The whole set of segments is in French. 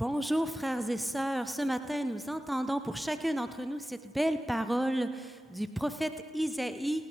Bonjour frères et sœurs, ce matin nous entendons pour chacun d'entre nous cette belle parole du prophète Isaïe,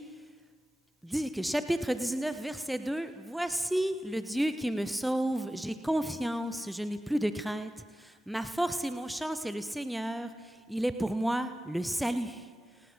dit que chapitre 19, verset 2, Voici le Dieu qui me sauve, j'ai confiance, je n'ai plus de crainte, ma force et mon chant, c'est le Seigneur, il est pour moi le salut.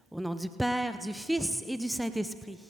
Au nom du Père, du Fils et du Saint-Esprit.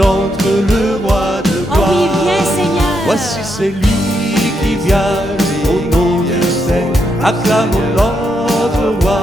Entre le roi de Oh gloire. oui, viens Seigneur. Voici c'est lui qui vient au nom du Seigneur. Acclamons notre roi.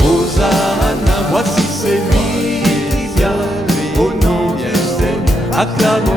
Hosanna, voici c'est lui qui vient au nom du Seigneur. Acclamons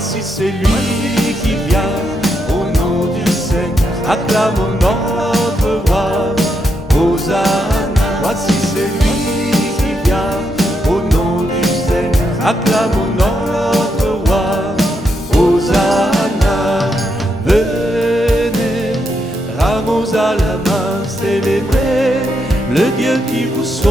Voici c'est lui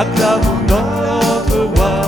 Acclamons notre roi.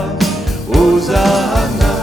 Hosanna,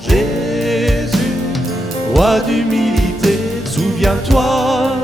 Jésus, roi d'humilité, souviens-toi,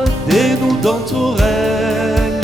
nous dans ton règne.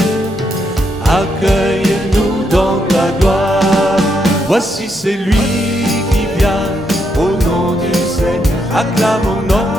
Accueille-nous dans ta gloire. Voici c'est lui qui vient au nom du Seigneur. Acclamons notre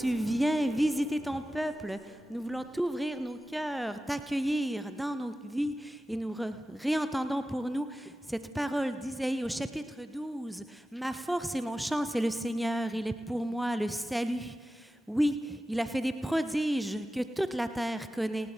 tu viens visiter ton peuple. Nous voulons t'ouvrir nos cœurs, t'accueillir dans nos vies et nous réentendons pour nous cette parole d'Isaïe au chapitre 12. Ma force et mon chant, c'est le Seigneur. Il est pour moi le salut. Oui, il a fait des prodiges que toute la terre connaît.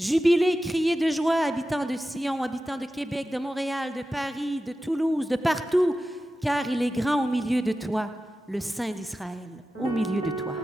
Jubilez, criez de joie, habitants de Sion, habitants de Québec, de Montréal, de Paris, de Toulouse, de partout, car il est grand au milieu de toi, le Saint d'Israël, au milieu de toi.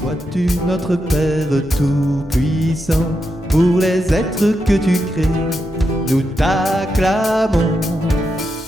Sois-tu notre Père Tout-Puissant, pour les êtres que tu crées, nous t'acclamons.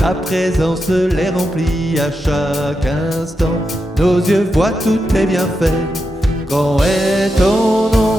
Ta présence les remplit à chaque instant, nos yeux voient tout tes bienfaits. Grand est ton nom,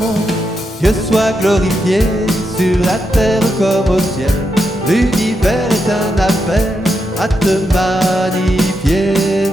Dieu soit glorifié sur la terre comme au ciel. L'univers est un appel à te magnifier.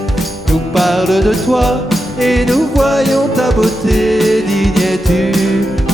Nous parle de toi et nous voyons ta beauté. Digne es-tu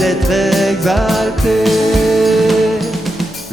d'être exalté?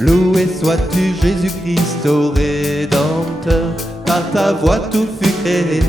Loué sois-tu Jésus-Christ au Rédempteur. Par ta voix tout fut créé,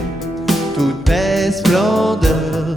toute est splendeur.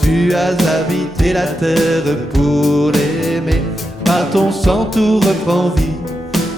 Tu as habité la terre pour l'aimer. Par ton sang tout reprend vie.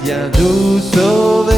Viens nous sauver.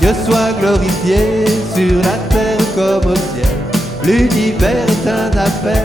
Dieu soit glorifié sur la terre comme au ciel. L'univers est un appel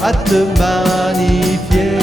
à te magnifier.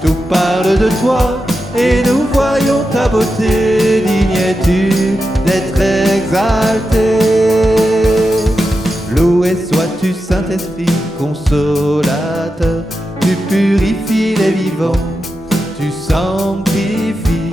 Tout parle de toi et nous voyons ta beauté. Digne es-tu d'être exalté. Loué sois-tu Saint-Esprit consolateur. Tu purifies les vivants, tu sanctifies.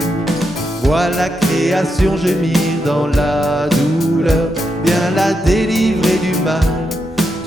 Vois la création gémir dans la douleur. Viens la délivrer du mal,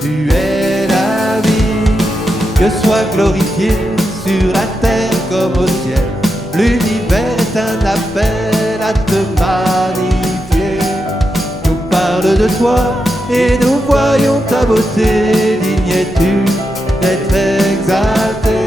tu es la vie. Que soit glorifié sur la terre comme au ciel. L'univers est un appel à te magnifier. Nous parle de toi et nous voyons ta beauté. Digne es-tu d'être exalté?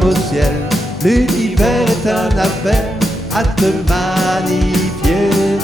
Comme au ciel. L'univers est un appel à te magnifier.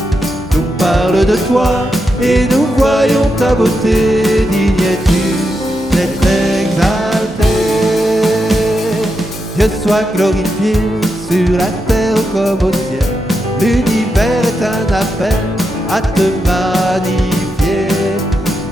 Nous parle de toi et nous voyons ta beauté. Digne es-tu d'être exalté. Dieu soit glorifié sur la terre comme au ciel. L'univers est un appel à te magnifier.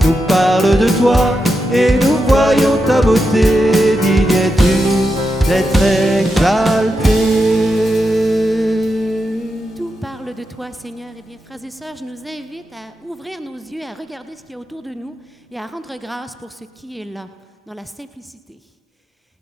Nous parle de toi et nous voyons ta beauté. Digne es-tu d'être exalté. Tout parle de toi, Seigneur. Eh bien, frères et sœurs, je nous invite à ouvrir nos yeux, à regarder ce qu'il y a autour de nous et à rendre grâce pour ce qui est là, dans la simplicité.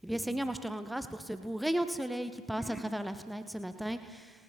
Eh bien, Seigneur, moi, je te rends grâce pour ce beau rayon de soleil qui passe à travers la fenêtre ce matin.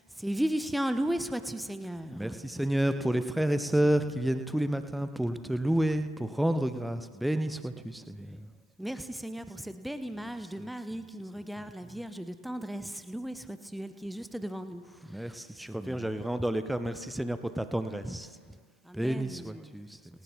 C'est vivifiant. Loué sois-tu, Seigneur. Merci Seigneur pour les frères et sœurs qui viennent tous les matins pour te louer, pour rendre grâce. Béni sois-tu Seigneur. Merci, Seigneur, pour cette belle image de Marie qui nous regarde, la Vierge de tendresse. Loué sois-tu, elle qui est juste devant nous. Merci Je confirme, j'avais vraiment dans le cœur. Merci Seigneur pour ta tendresse. Amen. Béni sois-tu Seigneur.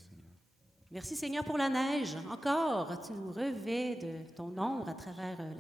Merci Seigneur pour la neige. Encore, tu nous revais de ton ombre à travers euh,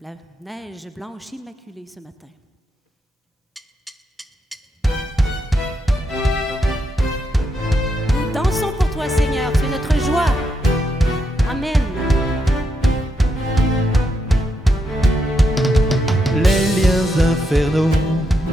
la, la neige blanche immaculée ce matin. Nous dansons pour toi Seigneur, tu es notre joie. Amen. Les liens infernaux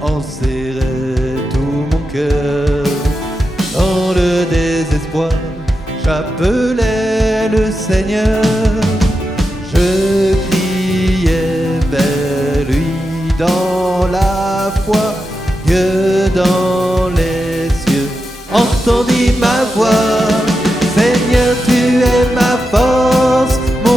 enserraient tout mon cœur. Dans le désespoir, j'appelais le Seigneur.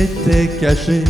Dieu m'était caché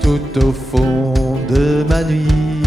tout au fond de ma nuit.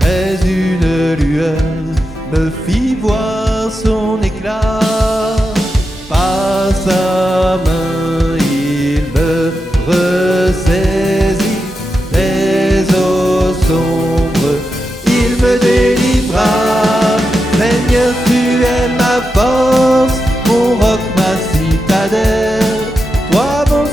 Mais une lueur me fit voir son éclat. Par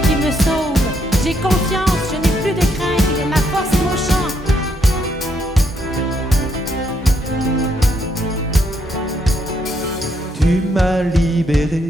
Qui me sauve. J'ai confiance, je n'ai plus de crainte. Il est ma force et mon chant. Tu m'as libéré,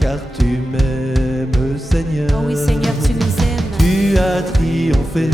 car tu m'aimes, Seigneur. Oh oui, Seigneur, tu nous aimes. Tu as triomphé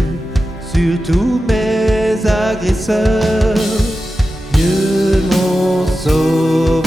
sur tous mes agresseurs. Dieu mon sauveur,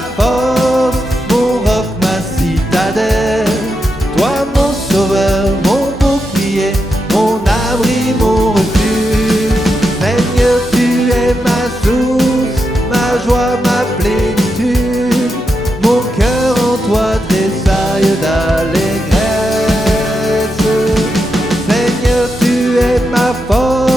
my.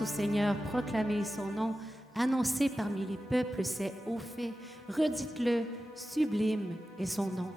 Au Seigneur, proclamez son nom, annoncez parmi les peuples ses hauts faits, redites-le, sublime est son nom.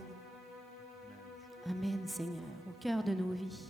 Amen, Seigneur, au cœur de nos vies,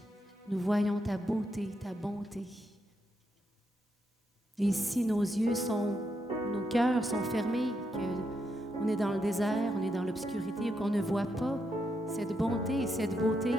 nous voyons ta beauté, ta bonté. Et si nos yeux sont, nos cœurs sont fermés, qu'on est dans le désert, on est dans l'obscurité, qu'on ne voit pas cette bonté et cette beauté,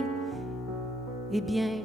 eh bien,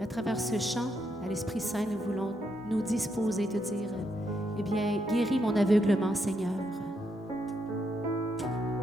à travers ce chant, à l'Esprit Saint, nous voulons nous disposer, te dire, eh bien, guéris mon aveuglement, Seigneur.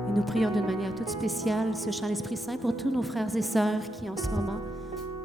Et nous prions d'une manière toute spéciale ce chant l'Esprit Saint pour tous nos frères et sœurs qui, en ce moment,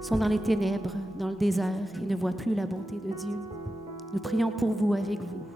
sont dans les ténèbres, dans le désert et ne voient plus la bonté de Dieu. Nous prions pour vous, avec vous.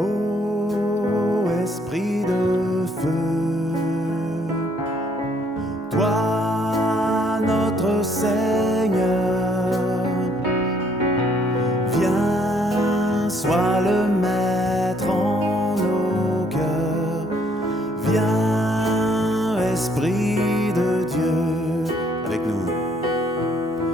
Ô Esprit de feu,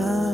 viens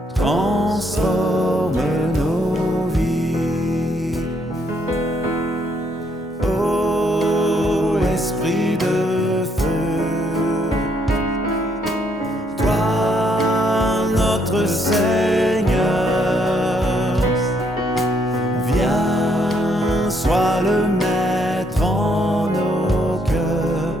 le maître en nos cœurs,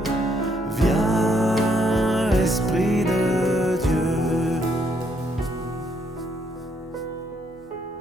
viens, Esprit de Dieu.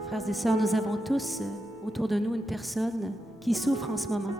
Frères et sœurs, nous avons tous euh, autour de nous une personne qui souffre en ce moment.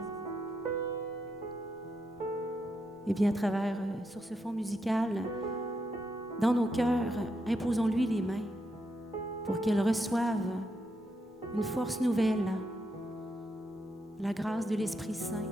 Et bien, à travers, euh, sur ce fond musical, dans nos cœurs, imposons-lui les mains pour qu'elle reçoive une force nouvelle, la grâce de l'Esprit Saint,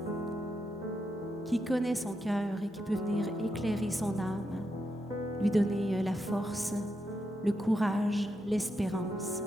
qui connaît son cœur et qui peut venir éclairer son âme, lui donner euh, la force, le courage, l'espérance.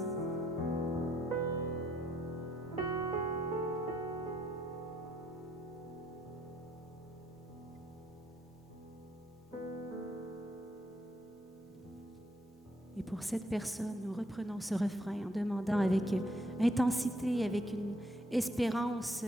Cette personne, nous reprenons ce refrain en demandant avec intensité, avec une espérance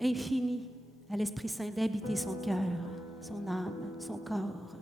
infinie à l'Esprit Saint d'habiter son cœur, son âme, son corps.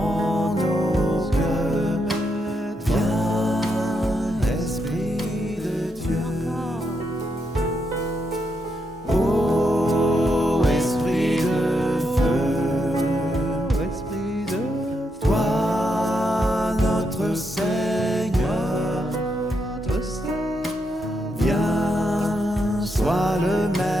Viens, sois le maître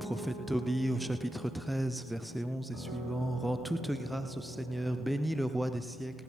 Prophète Tobie au chapitre 13, verset 11 et suivant, Rends toute grâce au Seigneur, bénis le roi des siècles,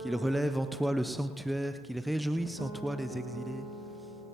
qu'il relève en toi le sanctuaire, qu'il réjouisse en toi les exilés,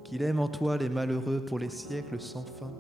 qu'il aime en toi les malheureux pour les siècles sans fin.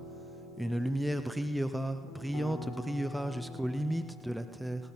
Une lumière brillera, brillante brillera jusqu'aux limites de la terre.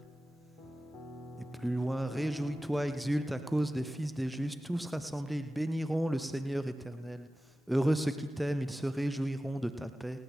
Et plus loin, réjouis-toi, exulte à cause des fils des justes, tous rassemblés, ils béniront le Seigneur éternel. Heureux ceux qui t'aiment, ils se réjouiront de ta paix.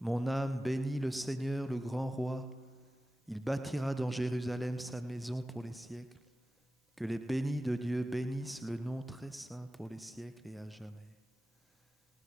Mon âme bénit le Seigneur, le grand roi. Il bâtira dans Jérusalem sa maison pour les siècles. Que les bénis de Dieu bénissent le nom très saint pour les siècles et à jamais.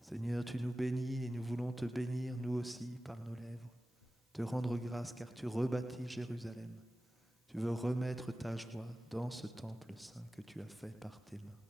Seigneur, tu nous bénis et nous voulons te bénir, nous aussi, par nos lèvres. Te rendre grâce car tu rebâtis Jérusalem. Tu veux remettre ta joie dans ce temple saint que tu as fait par tes mains.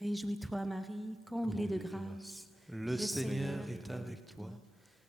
Réjouis-toi, Marie, comblée de grâce. Le Seigneur est avec toi.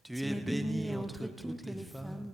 Tu es bénie entre toutes les femmes,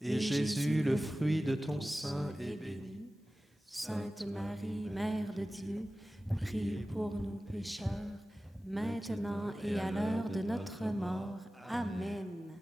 et Jésus, le fruit de ton sein, est béni. Sainte Marie, Mère de Dieu, prie pour nous pécheurs, maintenant et à l'heure de notre mort. Amen.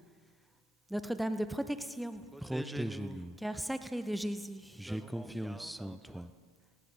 Notre-Dame de protection, Protégez-nous. cœur sacré de Jésus, J'ai confiance en toi.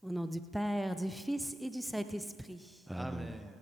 Au nom du Père, du Fils et du Saint-Esprit. Amen.